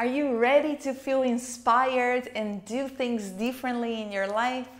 Are you ready to feel inspired and do things differently in your life?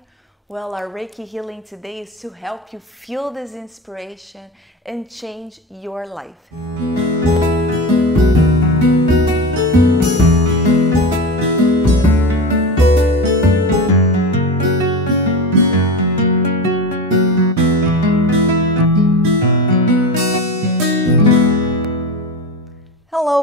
Well, our Reiki healing today is to help you feel this inspiration and change your life.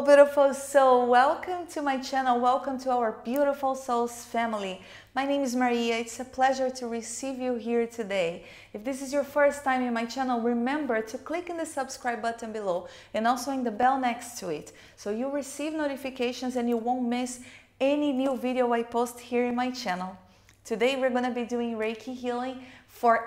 Beautiful soul. Welcome to my channel. Welcome to our beautiful souls family. My name is Maria. It's a pleasure to receive you here today. If this is your first time in my channel, remember to click in the subscribe button below and also in the bell next to it so you receive notifications and you won't miss any new video I post here in my channel. Today we're going to be doing Reiki healing for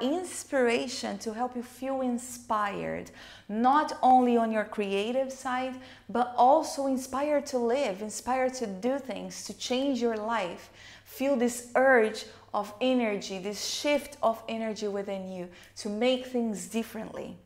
inspiration to help you feel inspired, not only on your creative side, but also inspired to live, inspired to do things, to change your life. Feel this urge of energy, this shift of energy within you to make things differently.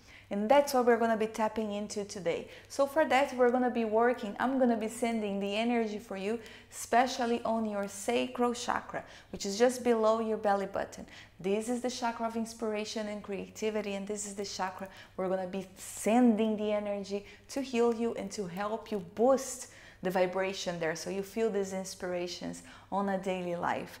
And that's what we're going to be tapping into today. So for that, we're going to be working. I'm going to be sending the energy for you, especially on your sacral chakra, which is just below your belly button. This is the chakra of inspiration and creativity, and this is the chakra we're going to be sending the energy to heal you and to help you boost the vibration there so you feel these inspirations on a daily life.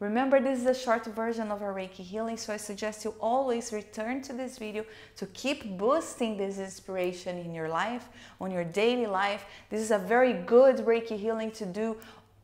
Remember, this is a short version of a Reiki healing, so I suggest you always return to this video to keep boosting this inspiration in your life, on your daily life. This is a very good Reiki healing to do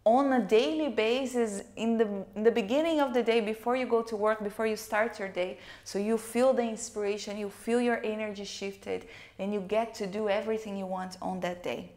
on a daily basis in the, in the beginning of the day before you go to work before you start your day so you feel the inspiration you feel your energy shifted and you get to do everything you want on that day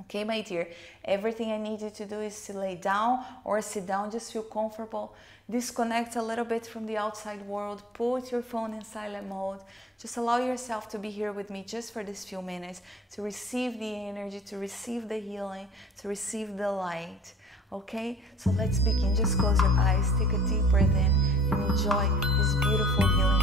Okay, my dear, everything I need you to do is to lay down or sit down, just feel comfortable. Disconnect a little bit from the outside world, put your phone in silent mode. Just allow yourself to be here with me just for these few minutes to receive the energy, to receive the healing, to receive the light. Okay, so let's begin. Just close your eyes, take a deep breath in, and enjoy this beautiful healing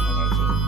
energy.